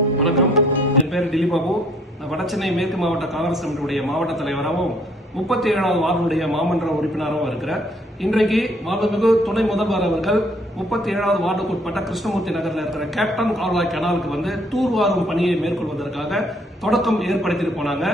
வணக்கம். என் பேர் திலீப் பாபு நான் வடசென்னை மேற்கு மாவட்ட காங்கிரஸ் கமிட்டியுடைய மாவட்ட தலைவராகவும் முப்பத்தி ஏழாவது வார்டுடைய மாமன்ற உறுப்பினராகவும் இருக்கிறேன். இன்றைக்கு மாண்புமிகு துணை முதல்வர் அவர்கள் முப்பத்தி ஏழாவது வார்டுக்கு உட்பட்ட கிருஷ்ணமூர்த்தி நகரில் இருக்கிற கேப்டன் கால்வாய் கெனாலுக்கு வந்து தூர்வாரும் பணியை மேற்கொள்வதற்காக தொடக்கம் ஏற்படுத்திட்டு போனாங்க.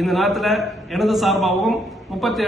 இந்த நேரத்தில் எனது சார்பாகவும் முப்பத்தி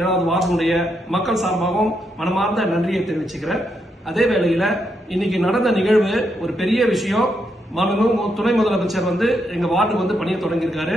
ஏழாவது வார்டுடைய மக்கள் சார்பாகவும் மனமார்ந்த நன்றியை தெரிவிச்சுக்கிறேன். அதே வேளையில இன்னைக்கு நடந்த நிகழ்வு ஒரு பெரிய விஷயம். மாண்புமிகு துணை முதலமைச்சர் வந்து எங்க வார்டுக்கு வந்து பணியை தொடங்கியிருக்காரு.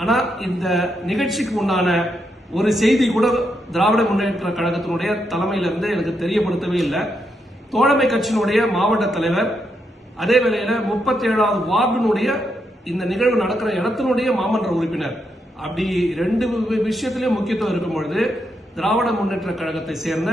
ஆனா இந்த நிகழ்ச்சிக்கு உண்டான ஒரு செய்தி கூட திராவிட முன்னேற்ற கழகத்தினுடைய தலைமையிலிருந்து எனக்கு தெரியப்படுத்தவே இல்லை. தோழமை கட்சியினுடைய மாவட்ட தலைவர் அதே வேளையில முப்பத்தி ஏழாவது வார்டினுடைய இந்த நிகழ்வு நடக்கிற இடத்தினுடைய மாமன்ற உறுப்பினர். அப்படி ரெண்டு விஷயத்திலயும் முக்கியத்துவம் இருக்கும் பொழுது திராவிட முன்னேற்ற கழகத்தை சேர்ந்த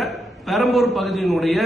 பெரம்பூர் பகுதியினுடைய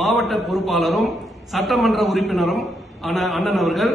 மாவட்ட பொறுப்பாளரும் சட்டமன்ற உறுப்பினரும் ஆனால் அண்ணன் அவர்கள்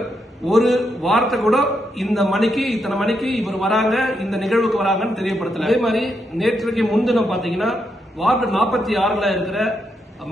ஒரு வார்த்தை கூட இந்த மணிக்கு இத்தனை மணிக்கு இவர் வராங்க இந்த நிகழ்வுக்கு வராங்கன்னு தெரியப்படுத்தல. அதே மாதிரி நேற்றுக்கு முன்தினம் பாத்தீங்கன்னா வார்டு நாற்பத்தி ஆறுல இருக்கிற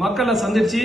மக்களை சந்திச்சு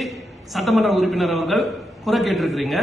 சட்டமன்ற உறுப்பினர் அவர்கள் குறை கேட்டிருக்கிறீங்க.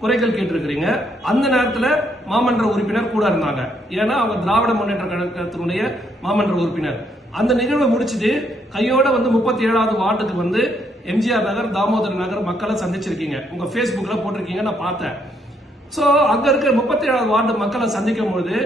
குறைகள் கேட்டிருக்கிறீங்க. அந்த நேரத்தில் மாமன்ற உறுப்பினர் கூட இருந்தாங்க. ஏன்னா அவங்க திராவிட முன்னேற்ற கழகத்தினுடைய மாமன்ற உறுப்பினர். அந்த நிகழ்வை முடிச்சுட்டு கையோட வந்து முப்பத்தி ஏழாவது வார்டுக்கு வந்து எம்ஜிஆர் நகர் தாமோதர் நகர் மக்களை சந்திச்சிருக்கீங்க. உங்க Facebookல போட்டிருக்கீங்க நான் பார்த்தேன். ஸோ அங்க இருக்கிற முப்பத்தி ஏழாவது வார்டு மக்களை சந்திக்கும் பொழுது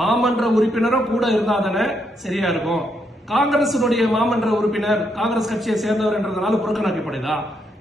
மாமன்ற உறுப்பினரும் கூட இருந்தாதானே சரியா இருக்கும். காங்கிரசினுடைய மாமன்ற உறுப்பினர் காங்கிரஸ் கட்சியை சேர்ந்தவர் என்றதுனால புறக்கணிக்கப்படுதா?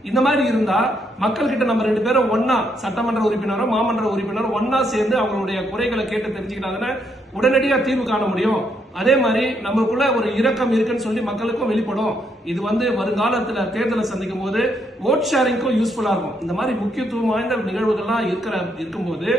இந்த மாதிரி இருந்தா மக்கள் கிட்ட நம்ம ரெண்டு பேரும் ஒன்னா சட்டமன்ற உறுப்பினரும் மாமன்ற உறுப்பினரும் ஒன்னா சேர்ந்து அவங்களுடைய குறைகளை கேட்டு தெரிஞ்சுக்கிட்டாங்கன்னா உடனடியா தீர்வு காண முடியும். அதே மாதிரி நம்மளுக்குள்ள ஒரு இரக்கம் இருக்குன்னு சொல்லி மக்களுக்கும் வெளிப்படும். இது வந்து வருங்காலத்துல தேர்தலை சந்திக்கும் போது ஓட் ஷேரிங்க்கும் யூஸ்ஃபுல்லா இருக்கும். இந்த மாதிரி முக்கியத்துவம் வாய்ந்த நிகழ்வுகள்லாம் இருக்கிற இருக்கும்போது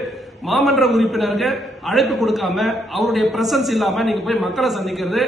மாமன்ற உறுப்பினருக்கு அழைப்பு கொடுக்காம அவருடைய பிரசன்ஸ் இல்லாம நீங்க போய் மக்களை சந்திக்கிறது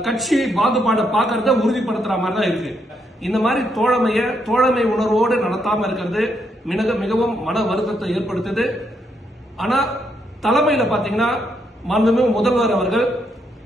கட்சி பாகுபாடை பார்க்கறத உறுதிப்படுத்துற மாதிரி தான் இருக்கு. இந்த மாதிரி தோழமைய தோழமை உணர்வோடு நடத்தாம இருக்கிறது மிக மிகவும் மன வருத்தத்தை ஏற்படுத்துது. ஆனா தலைமையில பாத்தீங்கன்னா மாண்புமிகு முதல்வர் அவர்கள்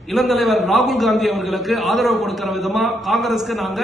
இளந்தலைவர் ராகுல் காந்தி அவர்களுக்கு ஆதரவு கொடுக்கிற விதமா காங்கிரஸ்க்கு நாங்க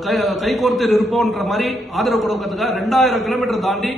கை- கைகோர்த்து இருப்போம்ன்ற மாதிரி ஆதரவு கொடுக்கறதுக்காக ரெண்டாயிரம் கிலோமீட்டர் தாண்டி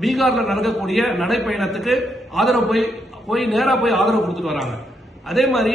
பீகார்ல நடக்கக்கூடிய நடைப்பயணத்துக்கு ஆதரவு போய் போய் நேரா போய் ஆதரவு கொடுத்துட்டு வராங்க. அதே மாதிரி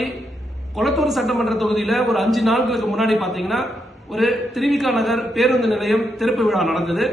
கொளத்தூர் சட்டமன்ற தொகுதியில ஒரு அஞ்சு நாட்களுக்கு முன்னாடி பாத்தீங்கன்னா ஒரு திருவிகா நகர் பேருந்து நிலையம் திறப்பு விழா நடந்தது.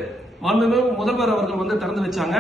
மாண்புமிகு முதல்வர் அவர்கள் வந்து திறந்து வச்சாங்க.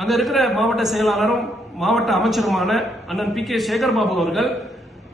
அங்க இருக்கிற மாவட்ட செயலாளரும் மாவட்ட அமைச்சருமான அண்ணன் பி கே சேகர்பாபு அவர்கள்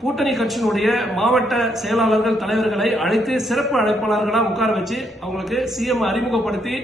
கூட்டணி கட்சியினுடைய மாவட்ட செயலாளர்கள் தலைவர்களை அழைத்து சிறப்பு அழைப்பாளர்களா உட்கார வச்சு அவங்களுக்கு சிஎம் அறிமுகப்படுத்தி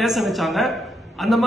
பேச வச்சாங்க. அந்த மாதிரி